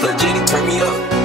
Slut Jenny, turn me up.